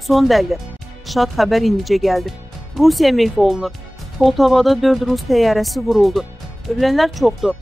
Son dəqiqə. Şad xəbər indicə gəldi. Rusiya məhv olunur. Poltavada 4 rus təyyarəsi vuruldu. Ölənlər çoxdur.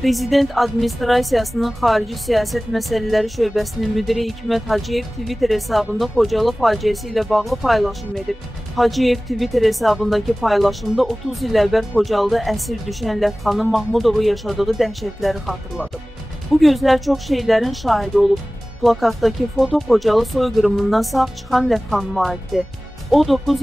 Prezident Administrasiyasının Xarici Siyasət Məsələləri şöbəsinin müdiri Hikmət Hacıyev Twitter hesabında Xocalı faciəsi ilə bağlı paylaşım edib. Hacıyev Twitter hesabındakı paylaşımda 30 il əvvəl Xocalıda əsir düşən Ləfxanın Mahmudovu yaşadığı dəhşətləri xatırladıb. Bu gözlər çox şeylərin şahidi olub. Plakatdakı foto Xocalı soyqırımından sağ çıxan Ləfxanıma aiddir. O 9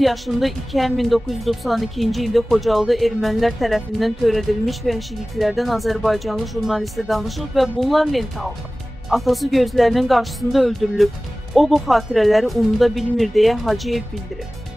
yaşında ikən 1992-ci ildə Xocalıda ermənilər tərəfindən törədilmiş vəhşiliklərdən Azərbaycanlı jurnalistə danışıb və bunlar lentə alınıb. Atası gözlərinin qarşısında öldürülüb. O bu xatirələri unuda bilmir deyə Hacıyev bildirib.